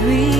merry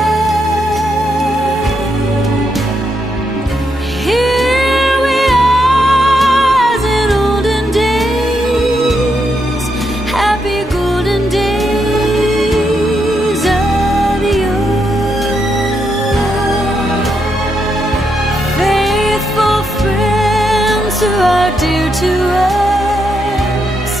who are dear to us,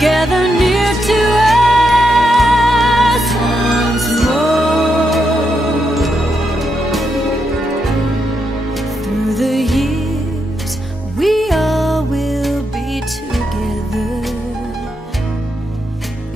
gather near to us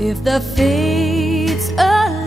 If the fates align